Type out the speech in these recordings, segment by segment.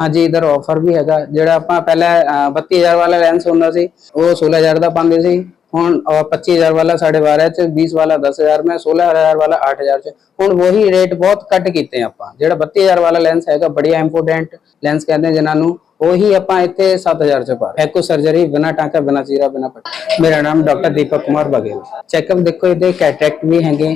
ਹਾਂਜੀ ਇਧਰ ਆਫਰ ਵੀ ਹੈਗਾ ਜਿਹੜਾ ਆਪਾਂ ਪਹਿਲਾਂ ਅਹ, 32000 ਵਾਲਾ ਲੈਂਸ ਹੁੰਦਾ ਸੀ ਉਹ 16000 ਦਾ ਪਾਉਂਦੇ ਸੀ। ਹੁਣ ਅਹ, 25000 ਵਾਲਾ 12.5 ਚ 20 ਵਾਲਾ 10000 ਮੈਂ 16000 ਵਾਲਾ 8000 ਚ। ਹੁਣ ਉਹੀ ਰੇਟ ਬਹੁਤ ਕੱਟ ਕੀਤੇ ਆਪਾਂ। ਜਿਹੜਾ 32000 ਵਾਲਾ ਲੈਂਸ ਹੈਗਾ ਬੜੀਆ ਇੰਪੋਰਟੈਂਟ ਲੈਂਸ ਕਹਿੰਦੇ ਆ ਜਿਨ੍ਹਾਂ ਨੂੰ। ਉਹੀ ਆਪਾਂ ਇੱਥੇ 7000 ਚ ਪਾ ਐਕੋ ਸਰਜਰੀ ਬਿਨਾ ਟਾਂਕਾ ਬਿਨਾ ਚੀਰਾ ਬਿਨਾ ਪੱਟੀ ਮੇਰਾ ਨਾਮ ਡਾਕਟਰ ਦੀਪਕ ਕੁਮਾਰ ਬਗੇਲ ਚੈੱਕਅਪ ਦੇਖੋ ਇਹਦੇ ਕੈਟਰੈਕਟ ਵੀ ਹੈਗੇ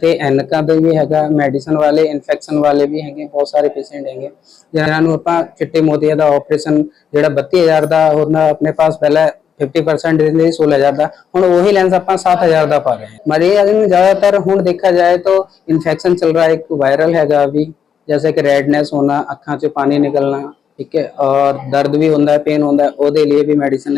ਤੇ ਐਨਕਾਂ ਦੇ ਵੀ ਹੈਗਾ ਮੈਡੀਸਨ ਵਾਲੇ ਇਨਫੈਕਸ਼ਨ ਵਾਲੇ ਵੀ ਹੈਗੇ ਬਹੁਤ ਸਾਰੇ ਪੇਸ਼ੈਂਟ ਹੈਗੇ ਜਿਨ੍ਹਾਂ ਨੂੰ ਆਪਾਂ ਚਿੱਟੇ ਮੋਤੀਆ ਦਾ ਆਪਰੇਸ਼ਨ ਜਿਹੜਾ 32000 ਦਾ ਹੁੰਦਾ ਆਪਣੇ ਪਾਸ ਪਹਿਲਾਂ 50% ਦਿੰਦੇ ਸੀ 16000 ਦਾ ਹੁਣ ਉਹੀ ਲੈਂਸ ਆਪਾਂ 7000 ਦਾ ਪਾ ਰਹੇ ਹਾਂ ਮਰੀਜ਼ ਨੂੰ ਜ਼ਿਆਦਾਤਰ ਹੁਣ ਦੇਖा जाए तो इन्फेक्शन चल रहा है एक वायरल हैगा अभी जैसे कि रेडनेस होना ਅੱਖਾਂ 'ਚ ਪਾਣੀ ਨਿਕਲਣਾ ਠੀਕ ਹੈ ਔਰ ਦਰਦ ਵੀ ਹੁੰਦਾ ਹੈ ਪੇਨ ਹੁੰਦਾ ਹੈ ਉਹਦੇ ਲਈ ਵੀ ਮੈਡੀਸਨ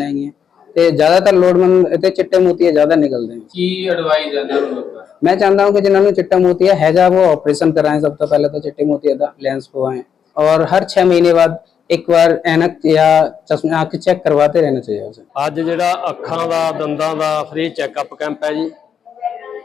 ਹੈਗੀ ਹੈ ਤੇ ਜ਼ਿਆਦਾਤਰ ਲੋੜਮੰਦ ਤੇ ਚਿੱਟੇ ਮੋਤੀਆ ਜ਼ਿਆਦਾ ਨਿਕਲਦੇ ਨੇ। ਕੀ ਐਡਵਾਈਸ ਹੈ ਇਹਨਾਂ ਨੂੰ? ਮੈਂ ਚਾਹੁੰਦਾ ਹਾਂ ਕਿ ਜਿਨ੍ਹਾਂ ਨੂੰ ਚਿੱਟਾ ਮੋਤੀਆ ਹੈ ਜਾਂ ਉਹ ਆਪਰੇਸ਼ਨ ਕਰਾਏ ਸਭ ਤੋਂ ਪਹਿਲਾਂ ਤਾਂ ਚਿੱਟੇ ਮੋਤੀਆ ਦਾ ਲੈਂਸ ਪਵਾਏ। ਔਰ ਹਰ 6 ਮਹੀਨੇ ਬਾਅਦ ਇੱਕ ਵਾਰ ਐਨਕ ਜਾਂ ਚਸ਼ਮੇ ਅੱਖ ਚੈੱਕ ਕਰਵਾਤੇ ਰਹਿਣਾ ਚਾਹੀਦਾ ਉਸੇ ਅੱਜ ਜਿਹੜਾ ਅੱਖਾਂ ਦਾ ਦੰਦਾਂ ਦਾ ਫ੍ਰੀ ਚੈੱਕਅਪ ਕੈਂਪ ਹੈ ਜੀ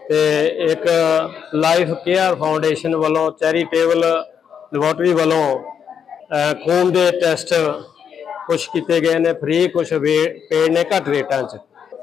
ਤੇ ਇੱਕ ਲਾਈਫ ਕੇਅਰ ਫਾਊਂਡੇਸ਼ਨ ਵੱਲੋਂ ਚੈਰੀਟੇਬਲ ਲੈਬੋਰਟਰੀ ਵੱਲੋਂ ਖੂਨ ਦੇ ਟੈਸਟ ਕੁਝ ਕੀਤੇ ਗਏ ਨੇ ਫ੍ਰੀ ਕੁਝ ਪੇਡ ਨੇ ਘੱਟ ਰੇਟਾਂ 'ਚ।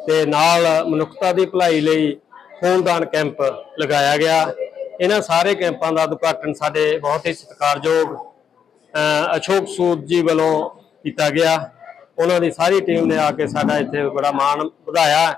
ਤੇ ਨਾਲ ਮਨੁੱਖਤਾ ਦੀ ਭਲਾਈ ਲਈ ਖੂਨਦਾਨ ਕੈਂਪ ਲਗਾਇਆ ਗਿਆ। ਇਹਨਾਂ ਸਾਰੇ ਕੈਂਪਾਂ ਦਾ ਉਦਘਾਟਨ ਸਾਡੇ ਬਹੁਤ ਹੀ ਸਤਿਕਾਰਯੋਗ ਅਸ਼ੋਕ ਸੂਦ ਜੀ ਵੱਲੋਂ ਕੀਤਾ ਗਿਆ। ਉਹਨਾਂ ਦੀ ਸਾਰੀ ਟੀਮ ਨੇ ਆ ਕੇ ਸਾਡਾ ਇੱਥੇ ਬੜਾ ਮਾਣ ਵਧਾਇਆ।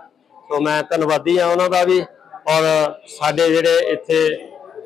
ਸੋ ਮੈਂ ਧੰਨਵਾਦੀ ਆ ਉਹਨਾਂ ਦਾ ਵੀ ਔਰ ਸਾਡੇ ਜਿਹੜੇ ਇੱਥੇ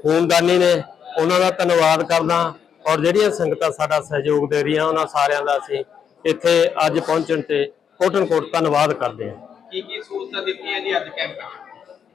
ਖੂਨਦਾਨੀ ਨੇ, ਉਹਨਾਂ ਦਾ ਧੰਨਵਾਦ ਕਰਦਾ। ਔਰ ਜਿਹੜੀਆਂ ਸੰਗਤਾਂ ਸਾਡਾ ਸਹਿਯੋਗ ਦੇ ਰਹੀਆਂ ਉਹਨਾਂ ਸਾਰਿਆਂ ਦਾ ਅਸੀਂ ਇੱਥੇ ਅੱਜ ਪਹੁੰਚਣ ਤੇ ਕੋਟਨ ਕੋਟ ਧੰਨਵਾਦ ਕਰਦੇ ਹਾਂ। ਕੀ ਕੀ ਸਹੂਲਤਾਂ ਦਿੱਤੀਆਂ ਜੀ ਅੱਜ ਕੈਂਪ?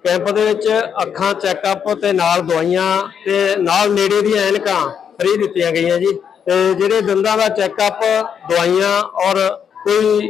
ਕੈਂਪ ਦੇ ਵਿੱਚ ਅੱਖਾਂ ਚੈੱਕਅਪ ਤੇ ਨਾਲ ਦਵਾਈਆਂ ਤੇ ਨਾਲ ਨੇੜੇ ਦੀਆਂ ਐਨਕਾਂ ਫ੍ਰੀ ਦਿੱਤੀਆਂ ਗਈਆਂ ਜੀ। ਤੇ ਜਿਹੜੇ ਦੰਦਾਂ ਦਾ ਚੈੱਕਅਪ ਦਵਾਈਆਂ ਔਰ ਕੋਈ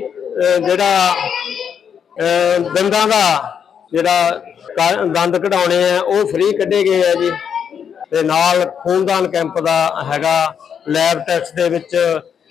ਜਿਹੜਾ ਦੰਦਾਂ ਦਾ ਜਿਹੜਾ ਦੰਦ ਕਢਾਉਣੇ ਆ ਉਹ ਫ੍ਰੀ ਕੱਢੇ ਗਏ ਆ ਜੀ। ਤੇ ਨਾਲ ਖੂਨਦਾਨ ਕੈਂਪ ਦਾ ਹੈਗਾ। ਲੈਬ ਟੈਸਟ ਦੇ ਵਿੱਚ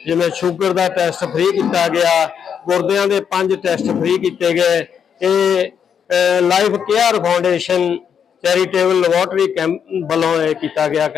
ਜਿਵੇਂ ਸ਼ੂਗਰ ਦਾ ਟੈਸਟ ਫ੍ਰੀ ਕੀਤਾ ਗਿਆ ਗੁਰਦਿਆਂ ਦੇ ਪੰਜ ਟੈਸਟ ਫ੍ਰੀ ਕੀਤੇ ਗਏ। ਇਹ life care foundation charitable laboratory camp ਵੱਲੋਂ ਇਹ ਕੀਤਾ ਗਿਆ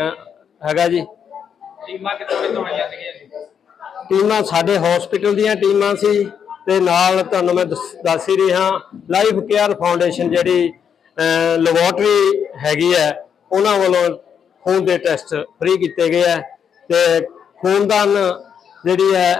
ਹੈਗਾ ਜੀ। ਟੀਮਾਂ ਕਿੱਥੋਂ ਕਿੱਥੋਂ ਆਈਆਂ ਸੀਗੀਆਂ ਜੀ? ਟੀਮਾਂ ਸਾਡੇ ਹਸਪੀਟਲ ਦੀਆਂ ਟੀਮਾਂ ਸੀ ਤੇ ਨਾਲ ਤੁਹਾਨੂੰ ਮੈਂ ਦੱਸ ਦੱਸ ਹੀ ਰਿਹਾ ਲਾਈਫ ਕੇਅਰ ਫਾਊਂਡੇਸ਼ਨ ਜਿਹੜੀ ਲੈਬੋਰਟਰੀ ਹੈਗੀ ਹੈ ਉਹਨਾਂ ਵੱਲੋਂ ਖੂਨ ਦੇ ਟੈਸਟ ਫ੍ਰੀ ਕੀਤੇ ਗਏ ਹੈ ਤੇ ਖੂਨਦਾਨ ਜਿਹੜੀ ਹੈ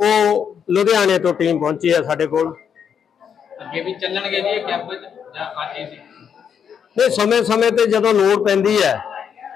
ਉਹ ਲੁਧਿਆਣੇ ਤੋਂ ਟੀਮ ਪਹੁੰਚੀ ਹੈ ਸਾਡੇ ਕੋਲ। ਅੱਗੇ ਵੀ ਚੱਲਣਗੇ ਜੀ ਇਹ ਕੈਂਪ ਜਾਂ ਅੱਜ ਹੀ ਨਹੀਂ ਸਮੇਂ-ਸਮੇਂ ਤੇ ਜਦੋਂ ਲੋੜ ਪੈਂਦੀ ਹੈ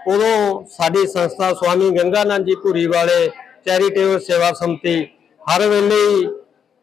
ਉਦੋਂ ਸਾਡੀ ਸੰਸਥਾ ਸਵਾਮੀ ਗੰਗਾਨੰਦ ਜੀ ਧੂਰੀ ਵਾਲੇ ਚੈਰੀਟੇਬਲ ਸੇਵਾ ਸਮਿਤੀ ਹਰ ਵੇਲੇ ਹੀ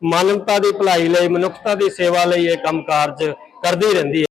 ਮਾਨਵਤਾ ਦੀ ਭਲਾਈ ਲਈ ਮਨੁੱਖਤਾ ਦੀ ਸੇਵਾ ਲਈ ਇਹ ਕੰਮ ਕਾਰਜ ਕਰਦੀ ਰਹਿੰਦੀ ਹੈ।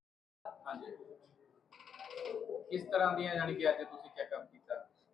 ਕਿਸ ਤਰ੍ਹਾਂ ਦੀਆਂ ਯਾਨੀ ਕਿ ਅੱਜ ਤੁਸੀਂ ਚੈੱਕਅਪ ਕੀਤਾ